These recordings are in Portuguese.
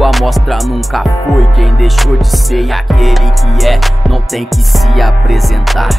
sua mostra nunca foi quem deixou de ser aquele que é não tem que se apresentar.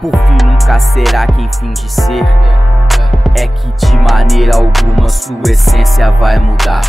Por fim, nunca será quem finge ser. É que de maneira alguma sua essência vai mudar.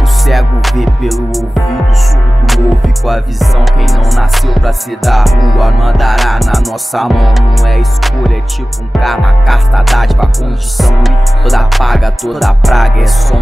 O cego vê pelo ouvido, surdo ouve com a visão. Quem não nasceu pra ser da rua não andará na nossa mão. Não é escolha, é tipo um karma, carta, dádiva, condição. E toda paga, toda praga é só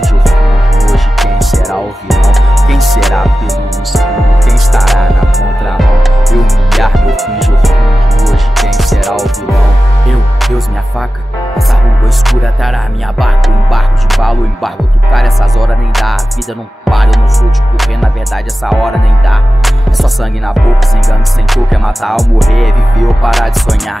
rua escura trará minha barca. Embarco de balo, eu embarco outro cara. Essas horas nem dá. A vida não para, eu não sou de correr. Na verdade, essa hora nem dá. É só sangue na boca, sem gangue, sem toque. É matar ou morrer, é viver ou parar de sonhar.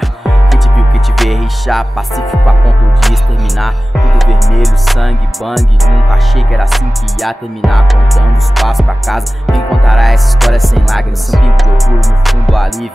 Quem te viu, quem te vê rixar. Pacífico a ponto de exterminar. Tudo vermelho, sangue, bang. Nunca achei que era assim que ia terminar. Contando os passos pra casa. Quem contará essa história sem lágrimas? Um pingo de orgulho, no fundo alívio.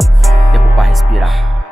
Tempo pra respirar.